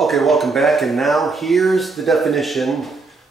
Okay, welcome back, and now here's the definition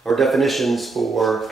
or definitions for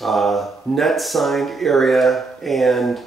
uh, net signed area and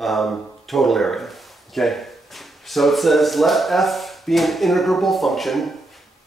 um, total area. Okay, so it says let f be an integrable function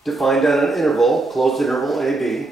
defined at an interval, closed interval ab.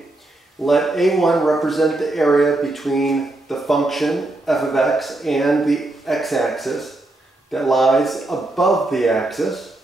Let a1 represent the area between the function f of x and the x-axis that lies above the axis.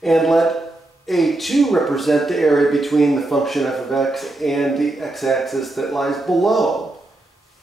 And let a2 represent the area between the function f of x and the x-axis that lies below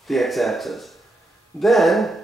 the x-axis. Then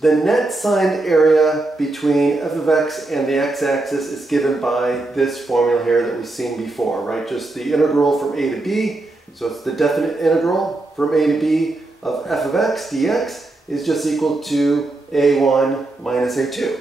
the net signed area between f of x and the x-axis is given by this formula here that we've seen before, right? Just the integral from a to b. So it's the definite integral from a to b of f of x dx is just equal to a1 minus a2.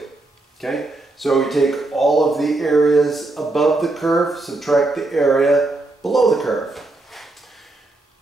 Okay? So we take all of the areas above the curve, subtract the area below the curve.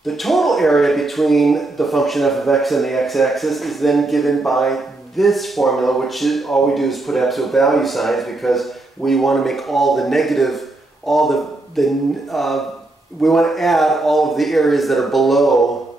The total area between the function f of x and the x-axis is then given by this formula, which is, all we do is put absolute value signs because we want to make all the negative, all the, the uh, we want to add all of the areas that are below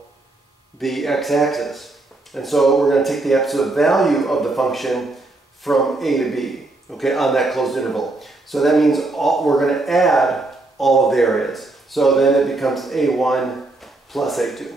the x-axis. And so we're going to take the absolute value of the function from a to b okay, on that closed interval. So that means all, we're going to add all of the areas. So then it becomes A1 plus A2.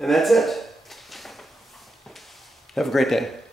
And that's it. Have a great day.